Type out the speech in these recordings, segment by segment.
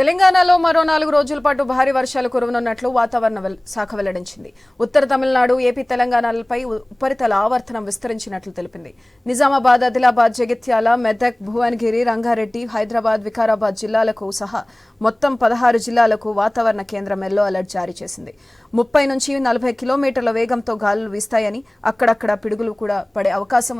తెలంగాణలో మరో నాలుగు రోజుల పాటు భారీ వర్షాలు కురవనున్నట్లు వాతావరణ శాఖ వెల్లడించింది. ఉత్తర తమిళనాడు ఏపీ తెలంగాణలపై ఉపరితల ఆవర్తనం విస్తరించినట్లు తెలిపింది. నిజామాబాద్ ఆదిలాబాద్ జగిత్యాల మెదక్ భువనగిరి రంగారెడ్డి హైదరాబాద్ వికారాబాద్ జిల్లాలకు సహా మొత్తం పదహారు జిల్లాలకు వాతావరణ కేంద్రం ఎల్లో అలర్ట్ జారీ చేసింది. ముప్పై నుంచి నలభై కిలోమీటర్ల వేగంతో గాలులు వీస్తాయని అక్కడక్కడ పిడుగులు కూడా పడే అవకాశం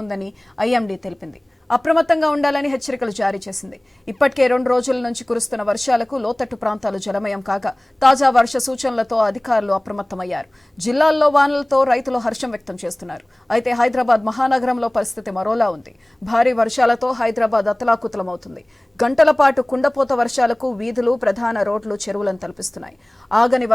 ఉందని ఐఎండీ తెలిపింది. అప్రమత్తంగా ఉండాలని హెచ్చరికలు జారీ చేసింది. ఇప్పటికే రెండు రోజుల నుంచి కురుస్తున్న వర్షాలకు లోతట్టు ప్రాంతాలు జలమయం కాగా తాజా వర్ష సూచనలతో అధికారులు అప్రమత్తమయ్యారు. జిల్లాల్లో వానలతో రైతులు హర్షం వ్యక్తం చేస్తున్నారు. అయితే హైదరాబాద్ మహానగరంలో పరిస్థితి మరోలా ఉంది. భారీ వర్షాలతో హైదరాబాద్ అతలాకుతలమవుతుంది. గంటల పాటు కుండపోత వర్షాలకు వీధులు ప్రధాన రోడ్లు చెరువులను తలపిస్తున్నాయి. ఆగని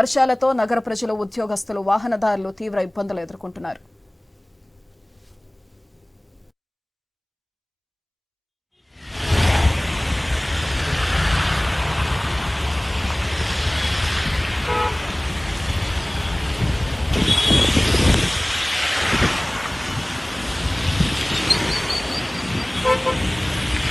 వర్షాలతో నగర ప్రజలు ఉద్యోగస్తులు వాహనదారులు తీవ్ర ఇబ్బందులు ఎదుర్కొంటున్నారు.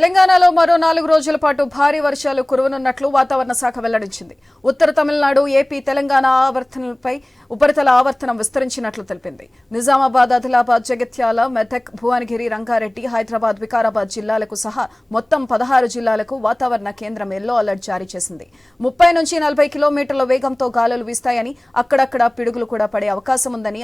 తెలంగాణలో మరో నాలుగు రోజుల పాటు భారీ వర్షాలు కురవనున్నట్లు వాతావరణ శాఖ వెల్లడించింది. ఉత్తర తమిళనాడు ఏపీ తెలంగాణ ఆవర్తనలపై ఉపరితల ఆవర్తనం విస్తరించినట్లు తెలిపింది. నిజామాబాద్ ఆదిలాబాద్ జగిత్యాల మెదక్ భువనగిరి రంగారెడ్డి హైదరాబాద్ వికారాబాద్ జిల్లాలకు సహా మొత్తం పదహారు జిల్లాలకు వాతావరణ కేంద్రం ఎల్లో అలర్ట్ జారీ చేసింది. ముప్పై నుంచి నలభై కిలోమీటర్ల వేగంతో గాలులు వీస్తాయని అక్కడక్కడ పిడుగులు కూడా పడే అవకాశం ఉందని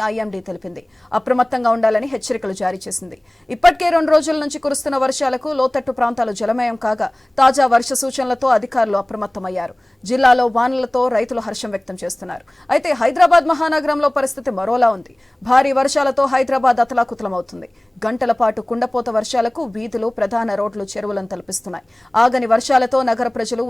ఐఎండీ తెలిపింది. అప్రమత్తంగా ఉండాలని హెచ్చరికలు జారీ చేసింది. ఇప్పటికే రెండు రోజుల నుంచి కురుస్తున్న వర్షాలకు లోతట్టు ప్రాంతాలు జలమయం కాగా తాజా వర్ష సూచనలతో అధికారులు అప్రమత్తమయ్యారు. జిల్లాలో వానలతో రైతులు హర్షం వ్యక్తం చేస్తున్నారు. అయితే హైదరాబాద్ మహానగరంలో పరిస్థితి మరోలా ఉంది. భారీ వర్షాలతో హైదరాబాద్ అతలాకుతలమవుతుంది. గంటల పాటు కుండపోత వర్షాలకు వీధులు ప్రధాన రోడ్లు చెరువులను తలపిస్తున్నాయి. ఆగని వర్షాలతో నగర ప్రజలు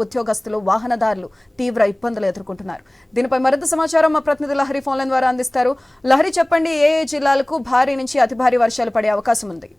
ఉద్యోగస్తులు వాహనదారులు తీవ్ర ఇబ్బందులు ఎదుర్కొంటున్నారు. దీనిపై మరింత సమాచారం మా ప్రతినిధి లహరి ఫోన్ల ద్వారా అందిస్తారు. లహరి చెప్పండి ఏ ఏ జిల్లాలకు భారీ నుంచి అతి భారీ వర్షాలు పడే అవకాశం ఉంది?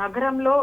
నగరంలో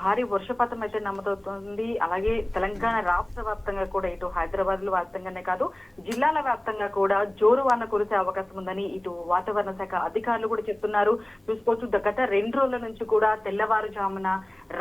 భారీ వర్షపాతం అయితే నమ్మదవుతుంది అలాగే తెలంగాణ రాష్ట్ర వ్యాప్తంగా కూడా ఇటు హైదరాబాద్లో వ్యాప్తంగానే కాదు జిల్లాల వ్యాప్తంగా కూడా జోరు వాన కురిసే అవకాశం ఉందని ఇటు వాతావరణ శాఖ అధికారులు కూడా చెప్తున్నారు. చూసుకోవచ్చు గత రెండు రోజుల నుంచి కూడా తెల్లవారుజామున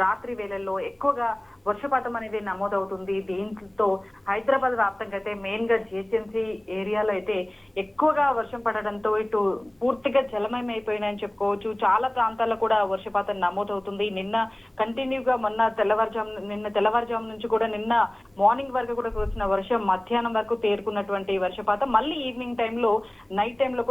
రాత్రి వేళల్లో ఎక్కువగా వర్షపాతం అనేది నమోదవుతుంది. దీంతో హైదరాబాద్ వ్యాప్తంగా అయితే మెయిన్గా జిహెచ్ఎంసీ ఏరియాలో అయితే ఎక్కువగా వర్షం పడడంతో ఇటు పూర్తిగా జలమయం అయిపోయినాయని చెప్పుకోవచ్చు. చాలా ప్రాంతాల్లో కూడా వర్షపాతం నమోదవుతుంది. నిన్న కంటిన్యూగా మొన్న తెల్లవారుజాము నిన్న తెల్లవారుజాము నుంచి కూడా నిన్న మార్నింగ్ వరకు కూడా కురిసిన వర్షం మధ్యాహ్నం వరకు తేరుకున్నటువంటి వర్షపాతం. మళ్ళీ ఈవినింగ్ టైంలో నైట్ టైంలో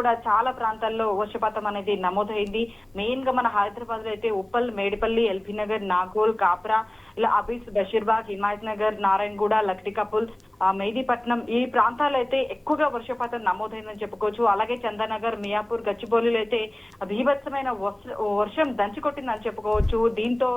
కూడా చాలా ప్రాంతాల్లో వర్షపాతం అనేది నమోదైంది. మెయిన్గా మన హైదరాబాద్లో అయితే ఉప్పల్ మేడిపల్లి ఎల్బీ నగర్ నాగోల్ కాప్రా ఇలా అబీస్ బషీర్బాగ్ హిమాయత్ నగర్ నారాయణగూడ లక్టికపుల్ ఆ, మెహదీపట్నం ఈ ప్రాంతాలు అయితే ఎక్కువగా వర్షపాతం నమోదైందని చెప్పుకోవచ్చు. అలాగే చందానగర్ మియాపూర్ గచ్చిబౌలిలో అయితే భీభత్సమైన వర్ష- వర్షం దంచికొట్టిందని చెప్పుకోవచ్చు. దీంతో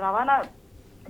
రవాణా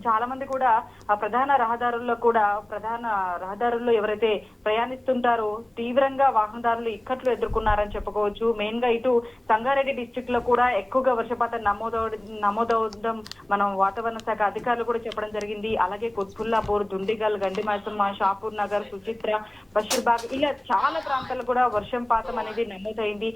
చాలా మంది కూడా ఆ ప్రధాన రహదారుల్లో కూడా ప్రధాన రహదారుల్లో ఎవరైతే ప్రయాణిస్తుంటారో తీవ్రంగా వాహనదారులు ఇక్కట్లు ఎదుర్కొన్నారని చెప్పుకోవచ్చు. మెయిన్గా ఇటు సంగారెడ్డి డిస్టిక్లో కూడా ఎక్కువగా వర్షపాతం నమోదవ నమోదవడం మనం వాతావరణ శాఖ అధికారులు కూడా చెప్పడం జరిగింది. అలాగే కొత్పుల్లాపూర్ దుండిగల్ గండిమాసమ్మ షాపూర్ నగర్ సుచిత్ర బషీర్బాగ్ ఇలా చాలా ప్రాంతాలు కూడా వర్షపాతం అనేది నమోదైంది.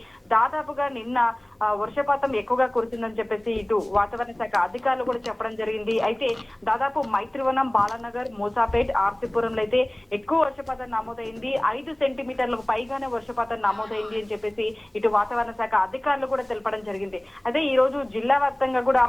దాదాపుగా నిన్న ఆ, వర్షపాతం ఎక్కువగా కురిసిందని చెప్పేసి ఇటు వాతావరణ శాఖ అధికారులు కూడా చెప్పడం జరిగింది. అయితే దాదాపు మైత్రివనం బాలానగర్ మూసాపేట్ ఆర్తిపురంలో అయితే ఎక్కువ వర్షపాతం నమోదైంది. ఐదు సెంటీమీటర్లకు పైగానే వర్షపాతం నమోదైంది అని చెప్పేసి ఇటు వాతావరణ శాఖ అధికారులు కూడా తెలపడం జరిగింది. అయితే ఈ రోజు జిల్లా వ్యాప్తంగా కూడా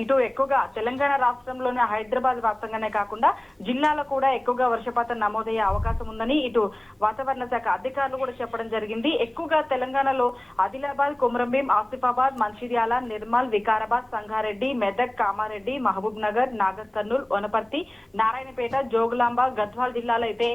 ఇటు ఎక్కువగా తెలంగాణ రాష్ట్రంలోనే హైదరాబాద్ వ్యాప్తంగానే కాకుండా జిల్లాలో కూడా ఎక్కువగా వర్షపాతం నమోదయ్యే అవకాశం ఉందని ఇటు వాతావరణ శాఖ అధికారులు కూడా చెప్పడం జరిగింది. ఎక్కువగా తెలంగాణలో ఆదిలాబాద్ కొమరంభీం ఆసిఫాబాద్ మంచిర్యాల నిర్మల్ వికారాబాద్ సంగారెడ్డి మెదక్ కామారెడ్డి మహబూబ్ నగర్ నాగర్ కర్నూల్ వనపర్తి నారాయణపేట జోగులాంబ గద్వాల్ జిల్లాలో అయితే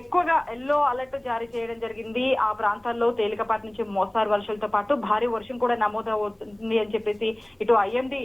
ఎక్కువగా ఎల్లో అలర్ట్ జారీ చేయడం జరిగింది. ఆ ప్రాంతాల్లో తేలికపాటి నుంచి మోస్తారు వర్షాలతో పాటు భారీ వర్షం కూడా నమోదవుతుంది అని చెప్పేసి ఇటు ఐఎండి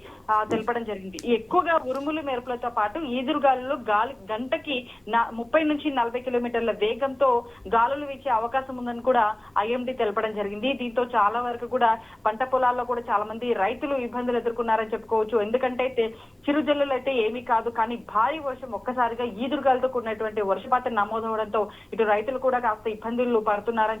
తెలపడం జరిగింది. ఎక్కువగా ఉరుములు మెరుపులతో పాటు ఈదురుగాలులు గాలి గంటకి నా- ముప్పై నుంచి నలభై కిలోమీటర్ల వేగంతో గాలులు వీచే అవకాశం ఉందని కూడా ఐఎండి తెలపడం జరిగింది. దీంతో చాలా వరకు కూడా పంట పొలాల్లో కూడా చాలా మంది రైతులు ఇబ్బందులు ఎదుర్కొన్నారని చెప్పుకోవచ్చు. ఎందుకంటే చిరుజల్లులు అయితే ఏమీ కాదు. కానీ భారీ వర్షం ఒక్కసారిగా ఈదురుగాలతో కూడినటువంటి వర్షపాతం నమోదవడంతో ఇటు రైతులు కూడా కాస్త ఇబ్బందులు పడుతున్నారని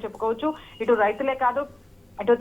చెప్పుకోవచ్చు. ఇటు రైతులే కాదు అటు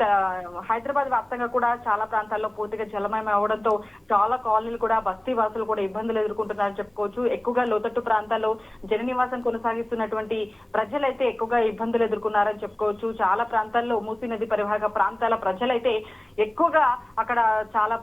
హైదరాబాద్ వ్యాప్తంగా కూడా చాలా ప్రాంతాల్లో పూర్తిగా జలమయం అవడంతో చాలా కాలనీలు కూడా బస్తీ వాసులు కూడా ఇబ్బందులు ఎదుర్కొంటున్నారని చెప్పుకోవచ్చు. ఎక్కువగా లోతట్టు ప్రాంతాల్లో జన నివాసం కొనసాగిస్తున్నటువంటి ప్రజలైతే ఎక్కువగా ఇబ్బందులు ఎదుర్కొన్నారని చెప్పుకోవచ్చు. చాలా ప్రాంతాల్లో మూసీ నది పరివాహక ప్రాంతాల ప్రజలైతే ఎక్కువగా అక్కడ చాలా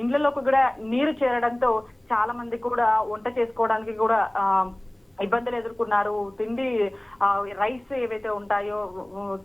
ఇండ్లలోకి కూడా నీరు చేరడంతో చాలా మంది కూడా వంట చేసుకోవడానికి కూడా ఆ, ఇబ్బందులు ఎదుర్కొన్నారు. తిండి ఆ, రైస్ ఏవైతే ఉంటాయో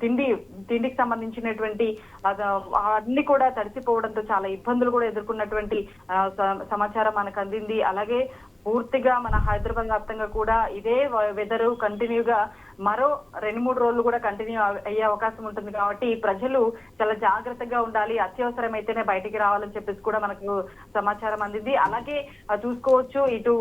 తిండి తిండికి సంబంధించినటువంటి అన్ని కూడా తడిసిపోవడంతో చాలా ఇబ్బందులు కూడా ఎదుర్కొన్నటువంటి ఆ, స- సమాచారం మనకు అందింది. అలాగే పూర్తిగా మన హైదరాబాద్ వ్యాప్తంగా కూడా ఇదే వెదర్ కంటిన్యూగా మరో రెండు మూడు రోజులు కూడా కంటిన్యూ అయ్యే అవకాశం ఉంటుంది కాబట్టి ప్రజలు చాలా జాగ్రత్తగా ఉండాలి అత్యవసరమైతేనే బయటికి రావాలని చెప్పేసి కూడా మనకు సమాచారం అందింది అలాగే చూసుకోవచ్చు ఇటు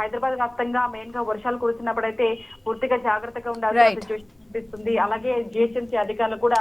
హైదరాబాద్ వ్యాప్తంగా మెయిన్గా వర్షాలు కురిసినప్పుడైతే పూర్తిగా జాగ్రత్తగా. సిచ్యువేషన్ కనిపిస్తుంది. అలాగే జిహెచ్ఎంసీ అధికారులు కూడా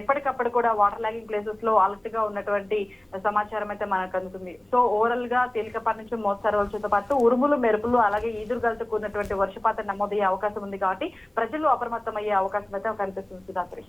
ఎప్పటికప్పుడు కూడా వాటర్ లాగింగ్ ప్లేసెస్లో అలర్ట్గా ఉన్నటువంటి సమాచారం అయితే మనకు అందుతుంది. సో ఓవరాల్గా తేలికపాటి నుంచి మోస్తారు వర్షంతో పాటు ఉరుములు మెరుపులు అలాగే ఈదురుగాలతో కూడినటువంటి వర్షపాతం నమోదయ్యే అవకాశం ఉంది కాబట్టి ప్రజలు అప్రమత్తం అయ్యే అవకాశం అయితే కనిపిస్తుంది సుధాత్రి